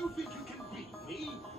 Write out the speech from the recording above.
You think you can beat me?